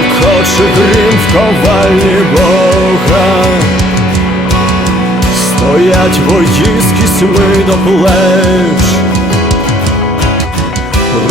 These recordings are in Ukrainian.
Гуркоче грім в ковальні Бога, стоять вої з до плеч,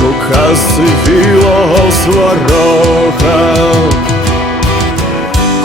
рука сивілого сварога,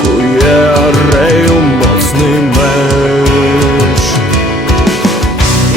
кує арею моцний меч.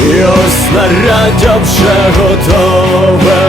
І ось снаряддя вже готове.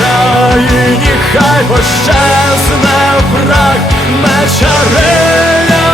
На Вкраїні хай пощезне враг, мечарея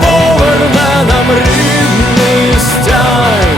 поверне нам рідний стяг.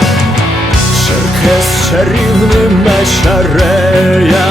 Черкес чарівний мечарея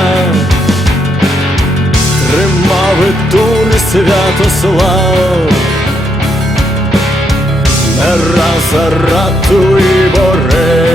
Тримав і туни Святослав. Не раз Арату і Борею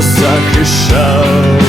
захищав.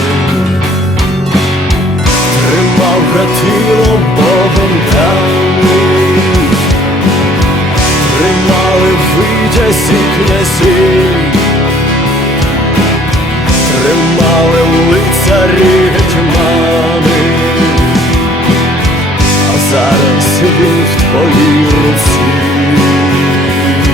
Тримав братіло Богом даний Тримали видязі князів Тримали лицарі гетьмани, а зараз він в твоїй руці.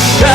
Yeah.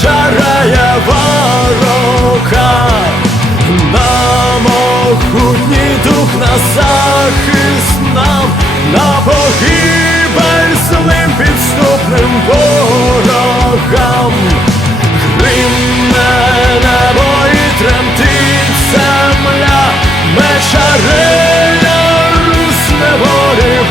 Мечареєва рука. На могутній дух на захист нам, на погибель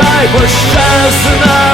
хай пощезне враг,